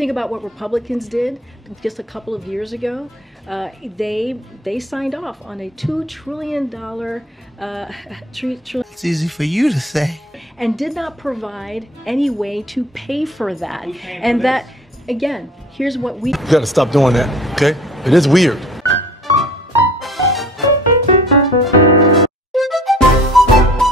think about what Republicans did just a couple of years ago, uh, they they signed off on a two trillion dollar. Uh, tri- tri- It's easy for you to say. and did not provide any way to pay for that. Who's paying for and this? that, again, here's what we You gotta stop doing that, okay? It is weird.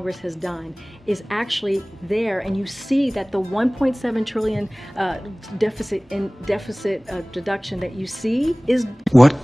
Congress has done is actually there, and you see that the 1.7 trillion uh, deficit in deficit uh, deduction that you see is What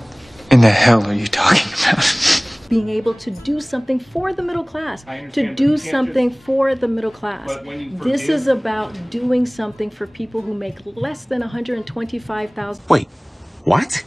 in the hell are you talking about? being able to do something for the middle class, to do something just- for the middle class. But This is about doing something for people who make less than 125,000. Wait, what?